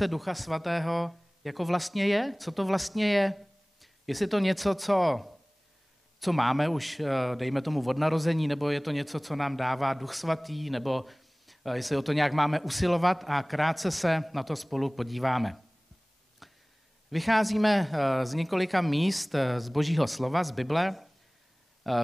Ducha Svatého jako vlastně je? Co to vlastně je? Jestli to něco, co, co máme už, eh, dejme tomu, od narození, nebo je to něco, co nám dává Duch Svatý, nebo eh, jestli o to nějak máme usilovat a krátce se na to spolu podíváme. Vycházíme eh, z několika míst z Božího slova, z Bible.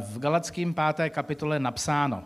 V Galackým 5. kapitole napsáno.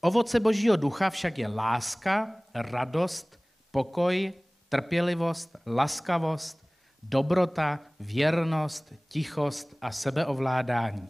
Ovoce Božího ducha však je láska, radost, pokoj, trpělivost, laskavost, dobrota, věrnost, tichost a sebeovládání.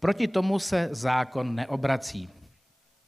Proti tomu se zákon neobrací.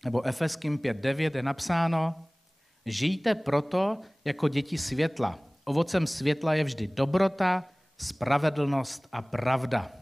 Nebo Efeským 5.9 je napsáno, žijte proto jako děti světla. Ovocem světla je vždy dobrota, spravedlnost a pravda.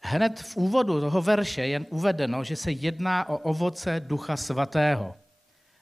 Hned v úvodu toho verše je uvedeno, že se jedná o ovoce Ducha Svatého.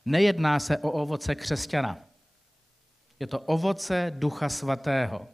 Nejedná se o ovoce křesťana. Je to ovoce Ducha Svatého.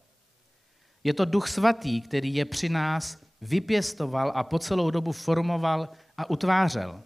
Je to Duch Svatý, který je při nás vypěstoval a po celou dobu formoval a utvářel.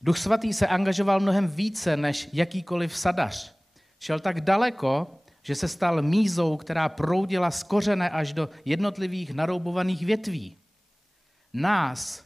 Duch Svatý se angažoval mnohem více než jakýkoliv sadař. Šel tak daleko, že se stal mízou, která proudila z kořene až do jednotlivých naroubovaných větví. Nás,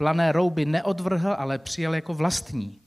plané rouby, neodvrhl, ale přijal jako vlastní.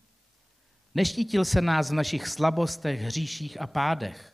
Neštítil se nás v našich slabostech, hříších a pádech.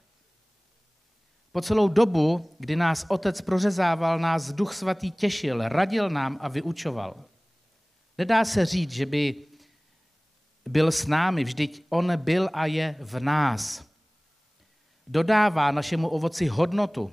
Po celou dobu, kdy nás otec prořezával, nás duch svatý těšil, radil nám a vyučoval. Nedá se říct, že by byl s námi, vždyť on byl a je v nás dodává našemu ovoci hodnotu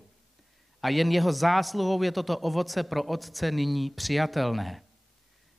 a jen jeho zásluhou je toto ovoce pro otce nyní přijatelné.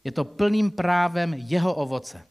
Je to plným právem jeho ovoce.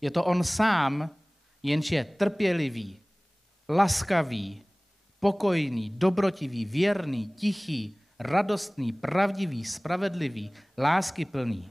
Je to on sám, jenž je trpělivý, laskavý, pokojný, dobrotivý, věrný, tichý, radostný, pravdivý, spravedlivý, láskyplný.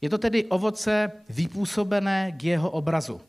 Je to tedy ovoce vypůsobené k jeho obrazu.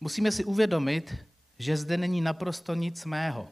Musíme si uvědomit, že zde není naprosto nic mého.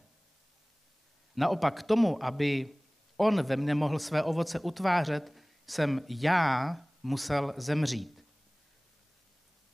Naopak k tomu, aby on ve mně mohl své ovoce utvářet, jsem já musel zemřít.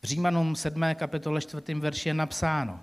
V Římanům 7. kapitole 4. verši je napsáno.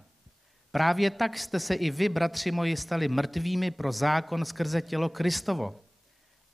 Právě tak jste se i vy, bratři moji, stali mrtvými pro zákon skrze tělo Kristovo,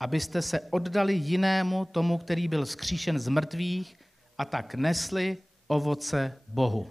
abyste se oddali jinému, tomu, který byl skříšen z mrtvých a tak nesli ovoce Bohu.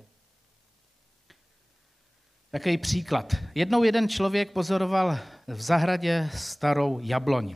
Takový příklad. Jednou jeden člověk pozoroval v zahradě starou jabloň.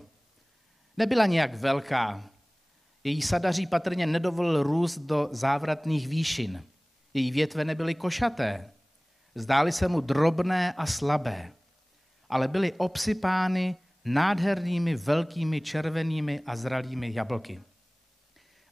Nebyla nějak velká. Její sadaří patrně nedovolil růst do závratných výšin. Její větve nebyly košaté. Zdály se mu drobné a slabé, ale byly obsypány nádhernými velkými červenými a zralými jablky.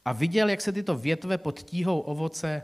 A viděl, jak se tyto větve pod tíhou ovoce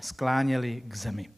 skláněly k zemi.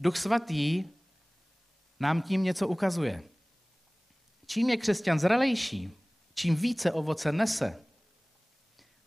Duch svatý nám tím něco ukazuje. Čím je křesťan zralejší, čím více ovoce nese,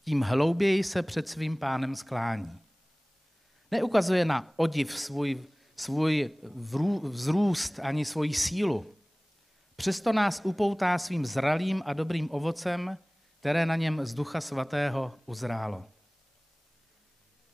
tím hlouběji se před svým pánem sklání. Neukazuje na odiv svůj, svůj vzrůst ani svoji sílu. Přesto nás upoutá svým zralým a dobrým ovocem, které na něm z Ducha Svatého uzrálo.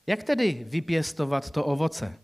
Jak tedy vypěstovat to ovoce?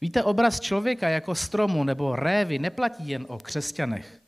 Víte, obraz člověka jako stromu nebo révy neplatí jen o křesťanech,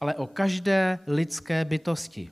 ale o každé lidské bytosti.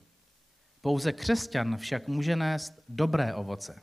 Pouze křesťan však může nést dobré ovoce.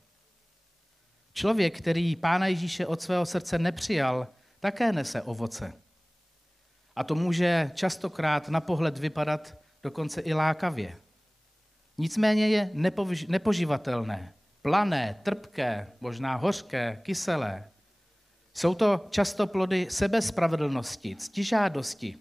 Člověk, který Pána Ježíše od svého srdce nepřijal, také nese ovoce. A to může častokrát na pohled vypadat dokonce i lákavě. Nicméně je nepoživatelné, plané, trpké, možná hořké, kyselé, jsou to často plody sebespravedlnosti, ctižádosti,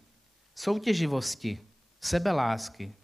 soutěživosti, sebelásky.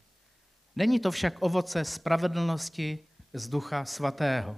Není to však ovoce spravedlnosti z Ducha Svatého.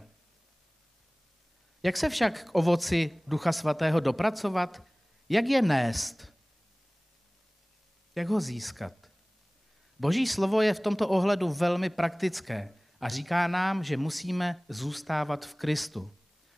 Jak se však k ovoci Ducha Svatého dopracovat? Jak je nést? Jak ho získat? Boží slovo je v tomto ohledu velmi praktické a říká nám, že musíme zůstávat v Kristu.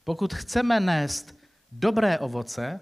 Pokud chceme nést dobré ovoce,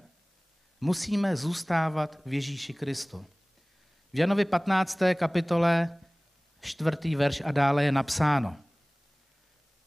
musíme zůstávat v Ježíši Kristu. V Janovi 15. kapitole čtvrtý verš a dále je napsáno.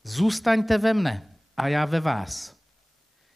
Zůstaňte ve mne a já ve vás.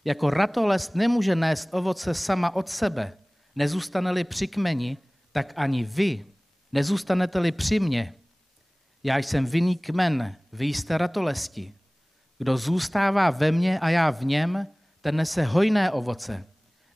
Jako ratolest nemůže nést ovoce sama od sebe, nezůstane-li při kmeni, tak ani vy nezůstanete-li při mně. Já jsem vinný kmen, vy jste ratolesti. Kdo zůstává ve mně a já v něm, ten nese hojné ovoce,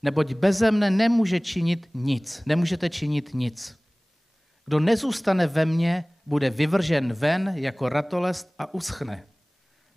neboť beze mne nemůže činit nic, nemůžete činit nic. Kdo nezůstane ve mně, bude vyvržen ven jako ratolest a uschne.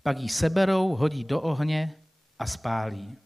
Pak ji seberou, hodí do ohně a spálí.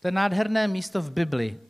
To je nádherné místo v Bibli.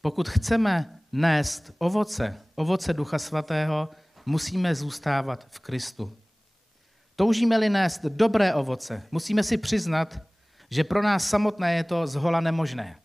Pokud chceme nést ovoce, ovoce Ducha Svatého, musíme zůstávat v Kristu. Toužíme-li nést dobré ovoce, musíme si přiznat, že pro nás samotné je to zhola nemožné.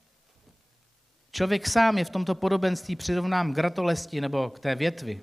Člověk sám je v tomto podobenství přirovnám k ratolesti nebo k té větvi.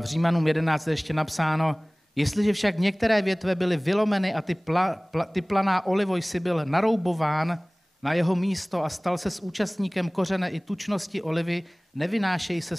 V Římanům 11 je ještě napsáno, jestliže však některé větve byly vylomeny a ty, pla, pla, ty planá olivoj si byl naroubován na jeho místo a stal se s účastníkem kořene i tučnosti olivy, nevynášej se,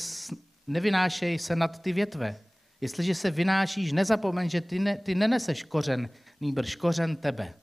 nevynášej se nad ty větve. Jestliže se vynášíš, nezapomeň, že ty, ne, ty neneseš kořen, nýbrž kořen tebe.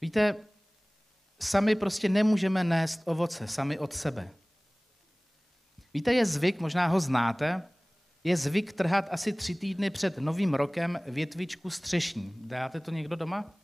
Víte, sami prostě nemůžeme nést ovoce, sami od sebe. Víte, je zvyk, možná ho znáte, je zvyk trhat asi tři týdny před novým rokem větvičku střešní. Dáte to někdo doma?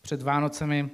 Před Vánocemi,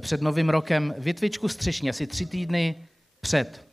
před novým rokem větvičku střešní, asi tři týdny před.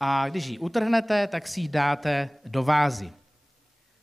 A když ji utrhnete, tak si ji dáte do vázy.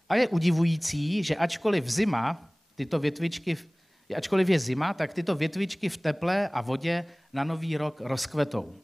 A je udivující, že ačkoliv zima, tyto větvičky, ačkoliv je zima, tak tyto větvičky v teple a vodě na nový rok rozkvetou.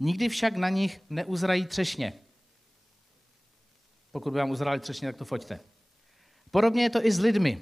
Nikdy však na nich neuzrají třešně. Pokud by vám uzrali třešně, tak to foťte. Podobně je to i s lidmi.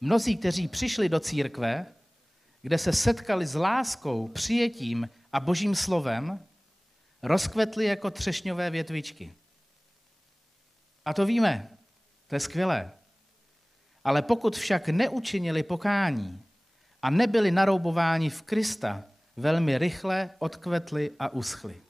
Mnozí, kteří přišli do církve, kde se setkali s láskou, přijetím a božím slovem, rozkvetly jako třešňové větvičky. A to víme, to je skvělé. Ale pokud však neučinili pokání a nebyli naroubováni v Krista, velmi rychle odkvetli a uschli.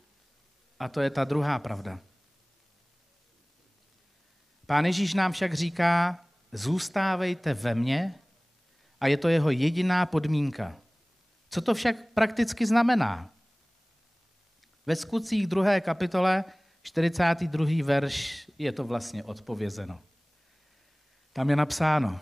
A to je ta druhá pravda. Pán Ježíš nám však říká, zůstávejte ve mně a je to jeho jediná podmínka. Co to však prakticky znamená? Ve skutcích druhé kapitole, 42. verš, je to vlastně odpovězeno. Tam je napsáno,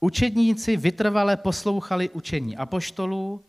učedníci vytrvale poslouchali učení apoštolů,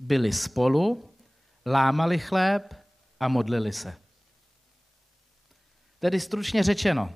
byli spolu, lámali chléb a modlili se. Tedy stručně řečeno,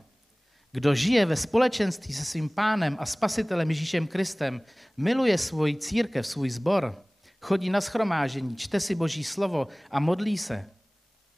kdo žije ve společenství se svým pánem a spasitelem Ježíšem Kristem, miluje svoji církev, svůj sbor, chodí na schromážení, čte si boží slovo a modlí se,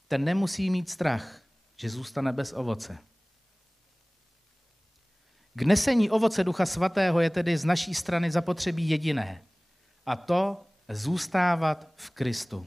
ten nemusí mít strach, že zůstane bez ovoce. K nesení ovoce Ducha Svatého je tedy z naší strany zapotřebí jediné, a to zůstávat v Kristu.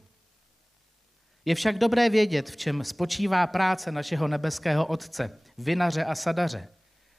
Je však dobré vědět, v čem spočívá práce našeho nebeského Otce, vinaře a sadaře.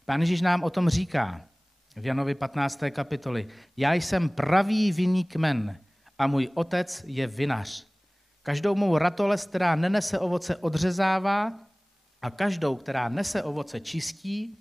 Pán Ježíš nám o tom říká v Janovi 15. kapitoli. Já jsem pravý vinný kmen a můj otec je vinař. Každou mou ratolest, která nenese ovoce, odřezává a každou, která nese ovoce, čistí,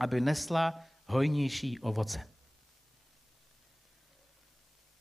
aby nesla hojnější ovoce.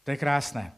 To je krásné.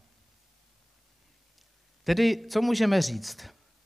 Tedy, co můžeme říct?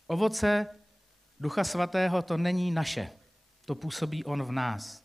Ovoce Ducha Svatého to není naše, to působí On v nás.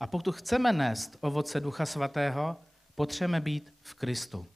A pokud chceme nést ovoce Ducha Svatého, potřebujeme být v Kristu.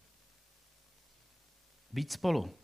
Být spolu,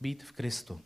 být v Kristu.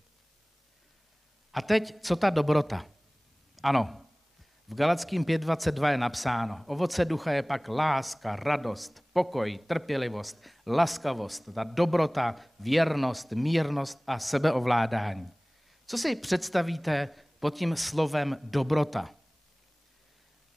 A teď, co ta dobrota? Ano, v Galackým 5.22 je napsáno, ovoce ducha je pak láska, radost, pokoj, trpělivost, laskavost, ta dobrota, věrnost, mírnost a sebeovládání. Co si představíte pod tím slovem dobrota?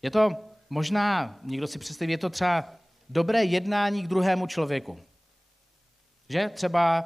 Je to možná, někdo si představí, je to třeba dobré jednání k druhému člověku. Že třeba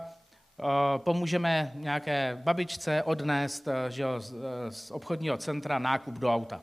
uh, pomůžeme nějaké babičce odnést uh, že jo, z, uh, z obchodního centra nákup do auta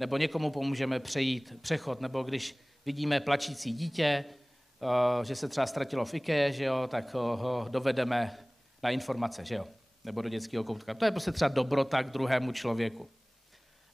nebo někomu pomůžeme přejít přechod, nebo když vidíme plačící dítě, eh, že se třeba ztratilo v IKEA, že jo, tak ho dovedeme na informace, že jo, nebo do dětského koutka. To je prostě třeba dobrota k druhému člověku.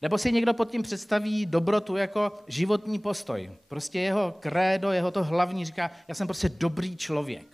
Nebo si někdo pod tím představí dobrotu jako životní postoj. Prostě jeho krédo, jeho to hlavní říká, já jsem prostě dobrý člověk.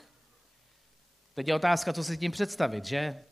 Teď je otázka, co si tím představit, že?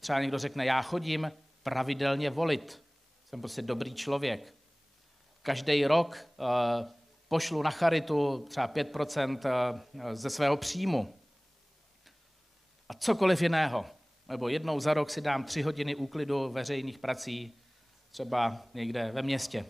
Třeba někdo řekne, já chodím pravidelně volit. Jsem prostě dobrý člověk. Každý rok uh, pošlu na charitu třeba 5% eh, ze svého příjmu. A cokoliv jiného. Nebo jednou za rok si dám tři hodiny úklidu veřejných prací, třeba někde ve městě.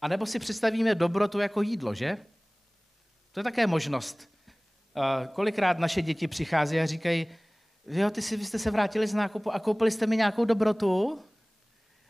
A nebo si představíme dobrotu jako jídlo, že? To je také možnost. Kolikrát naše děti přichází a říkají, jo, ty si, vy jste se vrátili z nákupu a koupili jste mi nějakou dobrotu?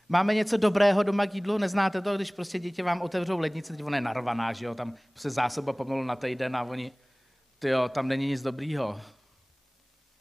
Máme něco dobrého doma k jídlu? Neznáte to, když prostě děti vám otevřou lednici, teď ona je narvaná, že jo, tam se zásoba pomalu na týden a oni, ty jo, tam není nic dobrýho.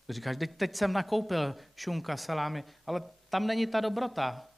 Říkáš, teď, teď jsem nakoupil šunka, salámy, ale tam není ta dobrota.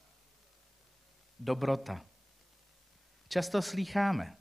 Dobrota. Často slýcháme.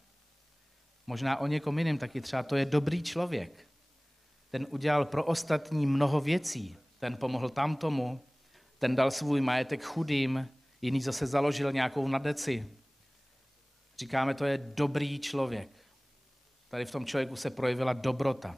Možná o někom jiném taky třeba to je dobrý člověk. Ten udělal pro ostatní mnoho věcí. Ten pomohl tamtomu, ten dal svůj majetek chudým, jiný zase založil nějakou nadeci. Říkáme, to je dobrý člověk. Tady v tom člověku se projevila dobrota.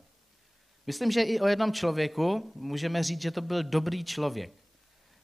Myslím, že i o jednom člověku můžeme říct, že to byl dobrý člověk.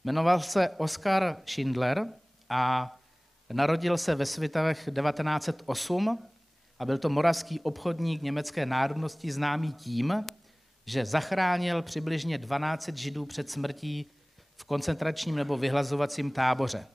Jmenoval se Oskar Schindler a narodil se ve Svitavech 1908 a byl to moravský obchodník německé národnosti známý tím, že zachránil přibližně 12 židů před smrtí v koncentračním nebo vyhlazovacím táboře.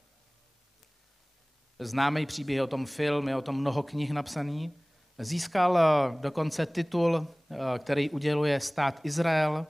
Známý příběh je o tom film, je o tom mnoho knih napsaný. Získal eh, dokonce titul, eh, který uděluje stát Izrael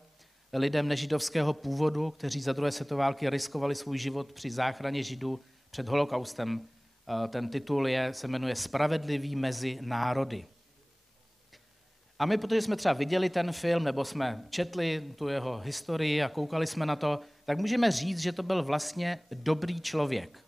lidem nežidovského původu, kteří za druhé světové války riskovali svůj život při záchraně židů před holokaustem. Eh, ten titul je, se jmenuje Spravedlivý mezi národy. A my, protože jsme třeba viděli ten film, nebo jsme četli tu jeho historii a koukali jsme na to, tak můžeme říct, že to byl vlastně dobrý člověk.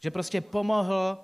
Že prostě pomohl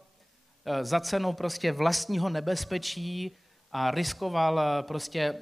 eh, za cenu prostě vlastního nebezpečí a riskoval eh, prostě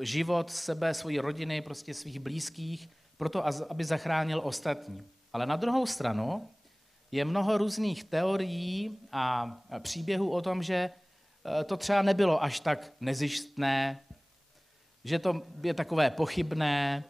život sebe, svojí rodiny, prostě svých blízkých, proto aby zachránil ostatní. Ale na druhou stranu je mnoho různých teorií a příběhů o tom, že to třeba nebylo až tak nezištné, že to je takové pochybné.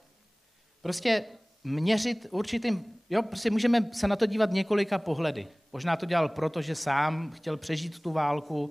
Prostě měřit určitým, jo, prostě můžeme se na to dívat několika pohledy. Možná to dělal proto, že sám chtěl přežít tu válku,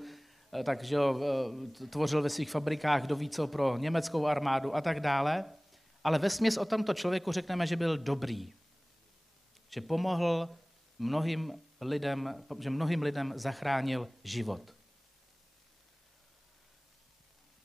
eh, takže eh, tvořil ve svých fabrikách do víco pro německou armádu a tak dále. Ale ve směs o tomto člověku řekneme, že byl dobrý. Že pomohl mnohým lidem, že mnohým lidem zachránil život.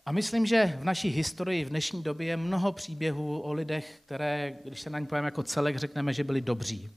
A myslím, že v naší historii v dnešní době je mnoho příběhů o lidech, které, když se na ně pojeme jako celek, řekneme, že byli dobří.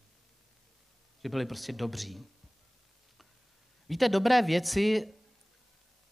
Že byli prostě dobří. Víte, dobré věci,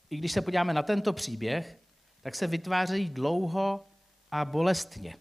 i když se podíváme na tento příběh, tak se vytvářejí dlouho a bolestně.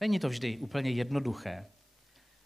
Není to vždy úplně jednoduché.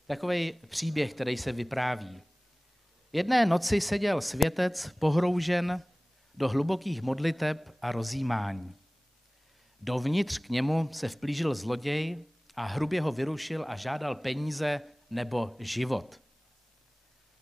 Takový příběh, který se vypráví. Jedné noci seděl světec pohroužen do hlubokých modliteb a rozjímání. Dovnitř k němu se vplížil zloděj a hrubě ho vyrušil a žádal peníze nebo život.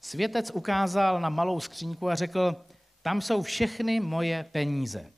Světec ukázal na malou skříňku a řekl, tam jsou všechny moje peníze.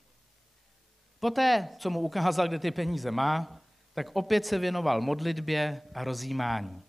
Poté, co mu ukázal, kde ty peníze má, tak opět se věnoval modlitbě a rozjímání.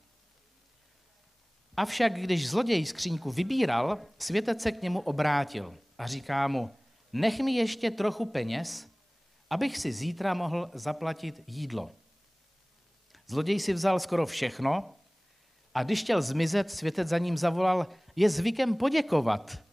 Avšak když zloděj skříňku vybíral, světec se k němu obrátil a říká mu, nech mi ještě trochu peněz, abych si zítra mohl zaplatit jídlo. Zloděj si vzal skoro všechno a když chtěl zmizet, světec za ním zavolal, je zvykem poděkovat,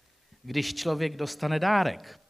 když člověk dostane dárek.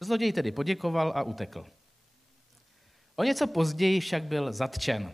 Zloděj tedy poděkoval a utekl. O něco později však byl zatčen.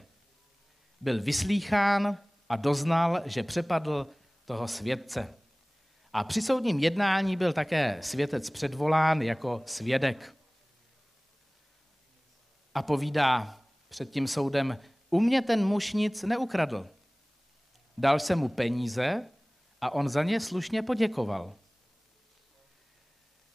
Byl vyslýchán a doznal, že přepadl toho světce. A při soudním jednání byl také světec předvolán jako svědek. A povídá před tím soudem, u mě ten muž nic neukradl. Dal jsem mu peníze a on za ně slušně poděkoval.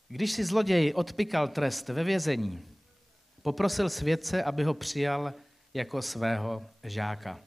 Když si zloděj odpikal trest ve vězení, poprosil svědce, aby ho přijal jako svého žáka.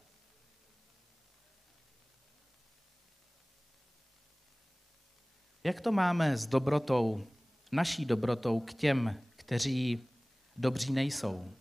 Jak to máme s dobrotou, naší dobrotou k těm, kteří dobří nejsou?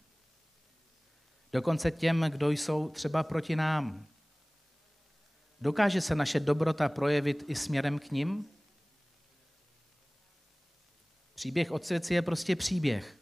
Dokonce těm, kdo jsou třeba proti nám. Dokáže se naše dobrota projevit i směrem k ním? Příběh od svěci je prostě příběh.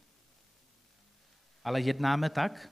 Ale jednáme tak?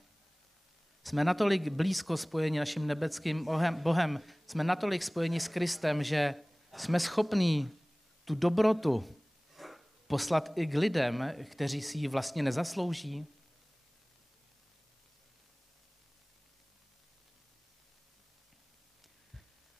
Jsme natolik blízko spojeni naším nebeckým Bohem, jsme natolik spojeni s Kristem, že jsme schopní tu dobrotu poslat i k lidem, kteří si ji vlastně nezaslouží?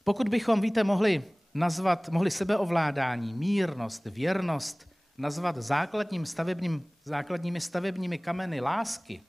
Pokud bychom, víte, mohli nazvat, mohli sebeovládání, mírnost, věrnost nazvat základním stavebním, základními stavebními kameny lásky,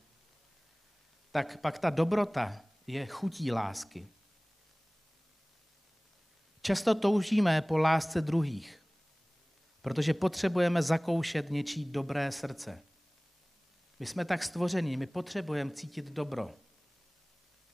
tak pak ta dobrota je chutí lásky. Často toužíme po lásce druhých, protože potřebujeme zakoušet něčí dobré srdce. My jsme tak stvoření, my potřebujeme cítit dobro.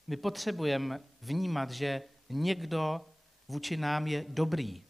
My potřebujeme vnímat, že někdo vůči nám je dobrý.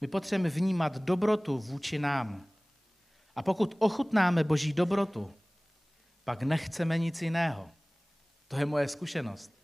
My potřebujeme vnímat dobrotu vůči nám. A pokud ochutnáme Boží dobrotu, pak nechceme nic jiného. To je moje zkušenost.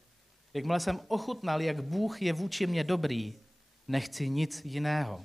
Jakmile jsem ochutnal, jak Bůh je vůči mě dobrý, nechci nic jiného.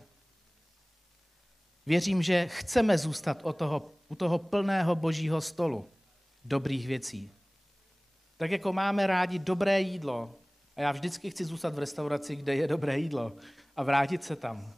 Věřím, že chceme zůstat o toho, u toho plného božího stolu dobrých věcí. Tak jako máme rádi dobré jídlo, a já vždycky chci zůstat v restauraci, kde je dobré jídlo a vrátit se tam,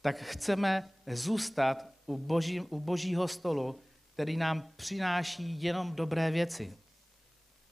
tak chceme zůstat u, boží, u božího stolu, který nám přináší jenom dobré věci.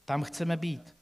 Tam chceme být.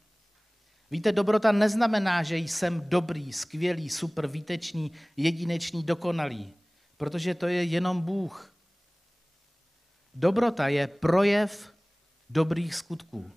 Víte, dobrota neznamená, že jsem dobrý, skvělý, super, výtečný, jedinečný, dokonalý, protože to je jenom Bůh. Dobrota je projev dobrých skutků.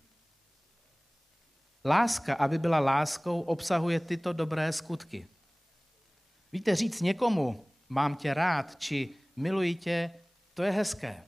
Láska, aby byla láskou, obsahuje tyto dobré skutky. Víte, říct někomu, mám tě rád, či miluji tě, to je hezké.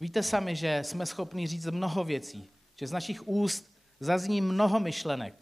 Víte sami, že jsme schopni říct mnoho věcí, že z našich úst zazní mnoho myšlenek,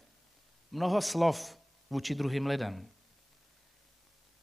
mnoho slov vůči druhým lidem.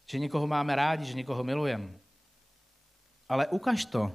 Že někoho máme rádi, že někoho milujeme. Ale ukaž to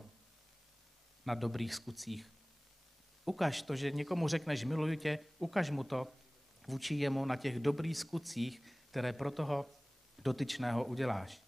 na dobrých skutcích. Ukaž to, že někomu řekneš miluji tě, ukaž mu to vůči jemu na těch dobrých skutcích, které pro toho dotyčného uděláš.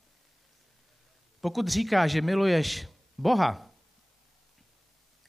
Pokud říkáš, že miluješ Boha,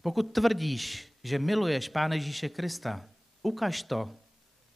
pokud tvrdíš, že miluješ Pána Ježíše Krista, ukaž to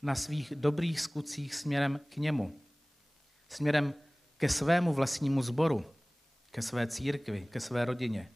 na svých dobrých skutcích směrem k němu. Směrem ke svému vlastnímu sboru, ke své církvi, ke své rodině.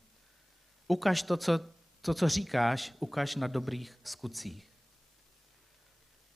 Ukaž to, co, to, co říkáš, ukaž na dobrých skutcích.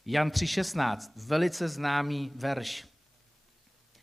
Jan 3.16, velice známý verš.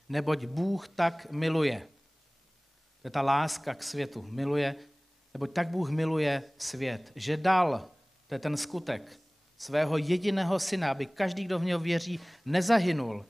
Neboť Bůh tak miluje. To je ta láska k světu. Miluje, neboť tak Bůh miluje svět, že dal, to je ten skutek, svého jediného syna, aby každý, kdo v něho věří, nezahynul.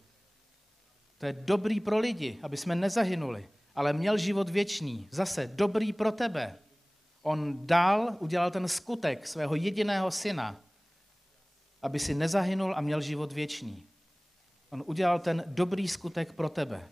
To je dobrý pro lidi, aby jsme nezahynuli, ale měl život věčný. Zase dobrý pro tebe. On dal, udělal ten skutek svého jediného syna, aby si nezahynul a měl život věčný. On udělal ten dobrý skutek pro tebe.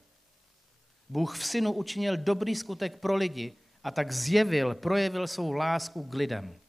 Bůh v synu učinil dobrý skutek pro lidi a tak zjevil, projevil svou lásku k lidem.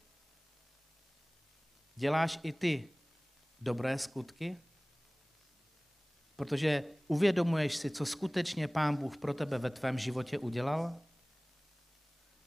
Děláš i ty dobré skutky? Protože uvědomuješ si, co skutečně Pán Bůh pro tebe ve tvém životě udělal?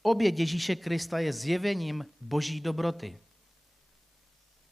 Obě Ježíše Krista je zjevením boží dobroty.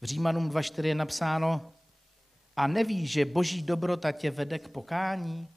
V Římanům 2.4 je napsáno, a nevíš, že boží dobrota tě vede k pokání?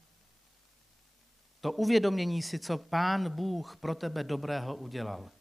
To uvědomění si, co Pán Bůh pro tebe dobrého udělal.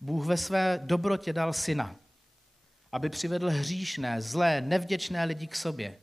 Bůh ve své dobrotě dal syna, aby přivedl hříšné, zlé, nevděčné lidi k sobě,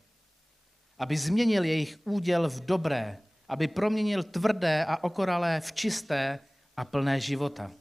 aby změnil jejich úděl v dobré, aby proměnil tvrdé a okoralé v čisté a plné života.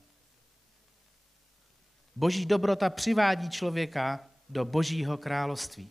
Boží dobrota přivádí člověka do Božího království.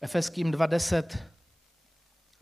Efeským 2.10.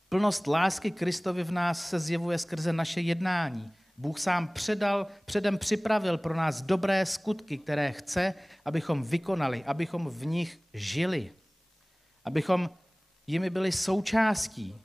Plnost lásky Kristovi v nás se zjevuje skrze naše jednání. Bůh sám předal, předem připravil pro nás dobré skutky, které chce, abychom vykonali, abychom v nich žili, abychom jimi byli součástí.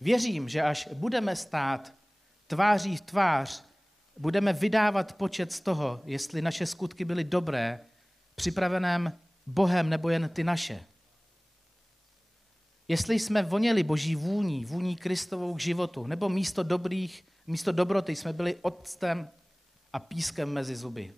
Věřím, že až budeme stát tváří v tvář, budeme vydávat počet z toho, jestli naše skutky byly dobré, připraveném Bohem nebo jen ty naše. Jestli jsme voněli boží vůní, vůní Kristovou k životu, nebo místo dobrých, místo dobroty jsme byli octem a pískem mezi zuby.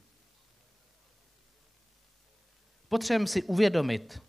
Potřebujeme si uvědomit,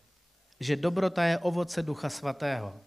že dobrota je ovoce Ducha Svatého.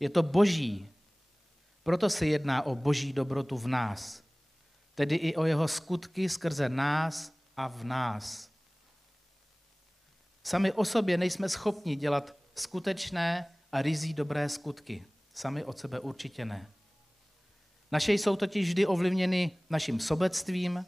Je to boží. Proto se jedná o boží dobrotu v nás. Tedy i o jeho skutky skrze nás a v nás. Sami o sobě nejsme schopni dělat skutečné a rizí dobré skutky. Sami od sebe určitě ne. Naše jsou totiž vždy ovlivněny naším sobectvím,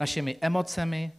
našimi emocemi,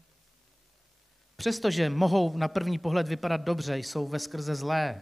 přestože mohou na první pohled vypadat dobře, jsou ve skrze zlé,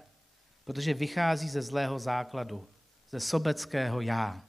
protože vychází ze zlého základu, ze sobeckého já.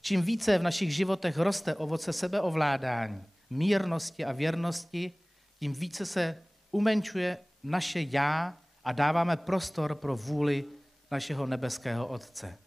Čím více v našich životech roste ovoce sebeovládání, mírnosti a věrnosti, tím více se umenčuje naše já a dáváme prostor pro vůli našeho nebeského Otce.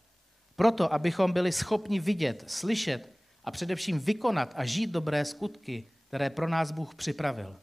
Proto, abychom byli schopni vidět, slyšet a především vykonat a žít dobré skutky, které pro nás Bůh připravil.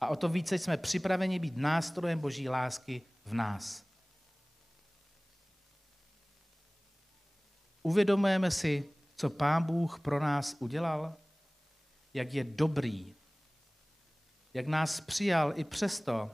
A o to více jsme připraveni být nástrojem Boží lásky v nás. Uvědomujeme si, co Pán Bůh pro nás udělal? Jak je dobrý. Jak nás přijal i přesto,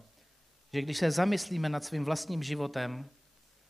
že když se zamyslíme nad svým vlastním životem,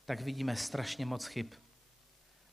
tak vidíme strašně moc chyb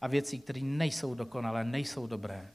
a věcí, které nejsou dokonalé, nejsou dobré.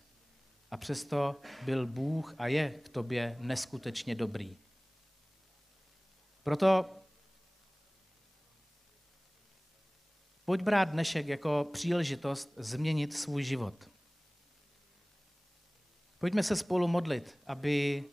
A přesto byl Bůh a je k tobě neskutečně dobrý. Proto pojď brát dnešek jako příležitost změnit svůj život. Pojďme se spolu modlit, aby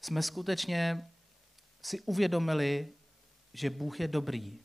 jsme skutečně si uvědomili, že Bůh je dobrý.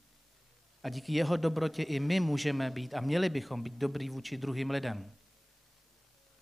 A díky jeho dobrotě i my můžeme být a měli bychom být dobrý vůči druhým lidem.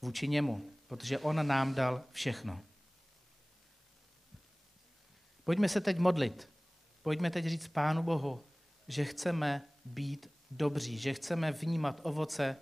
Vůči němu, protože on nám dal všechno. Pojďme se teď modlit. Pojďme teď říct Pánu Bohu, že chceme být dobří, že chceme vnímat ovoce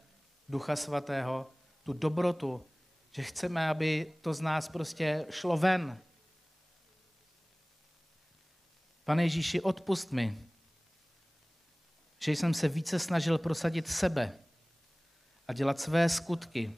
Ducha Svatého, tu dobrotu, že chceme, aby to z nás prostě šlo ven, Pane Ježíši, odpust mi, že jsem se více snažil prosadit sebe a dělat své skutky,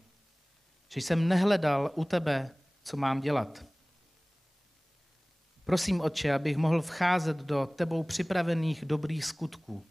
že jsem nehledal u tebe, co mám dělat. Prosím, Otče, abych mohl vcházet do tebou připravených dobrých skutků.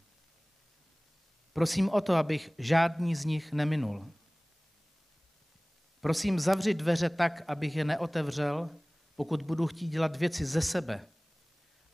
Prosím o to, abych žádný z nich neminul. Prosím, zavři dveře tak, abych je neotevřel, pokud budu chtít dělat věci ze sebe,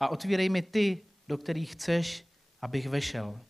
a otvírej mi ty, do kterých chceš, abych vešel.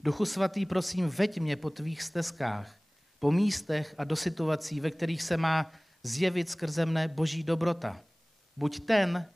Duchu svatý, prosím, veď mě po tvých stezkách, po místech a do situací, ve kterých se má zjevit skrze mne boží dobrota. Buď ten,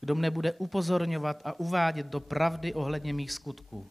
kdo mne bude upozorňovat a uvádět do pravdy ohledně mých skutků.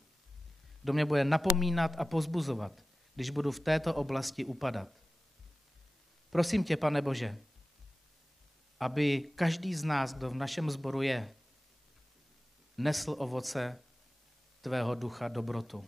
Kdo mě bude napomínat a pozbuzovat, když budu v této oblasti upadat. Prosím tě, pane Bože, aby každý z nás, kdo v našem sboru je, nesl ovoce tvého ducha dobrotu.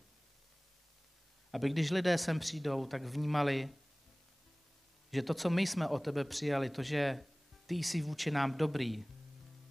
Aby když lidé sem přijdou, tak vnímali, že to, co my jsme o tebe přijali, to, že ty jsi vůči nám dobrý,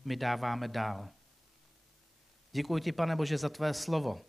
my dáváme dál. Děkuji ti, pane Bože, za tvé slovo.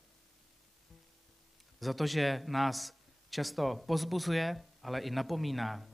Za to, že nás často pozbuzuje, ale i napomíná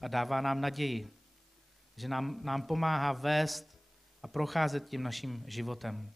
a dává nám naději že nám, nám pomáhá vést a procházet tím naším životem.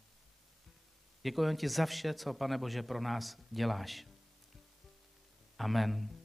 Děkuji ti za vše, co, pane Bože, pro nás děláš. Amen.